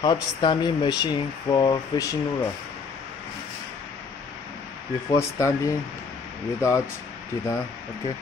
hot stamping machine for fishing lure. Before stamping, without design, okay?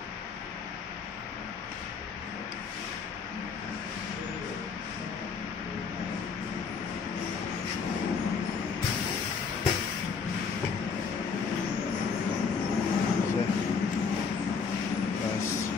Nice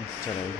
yesterday.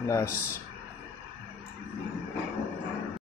Nice.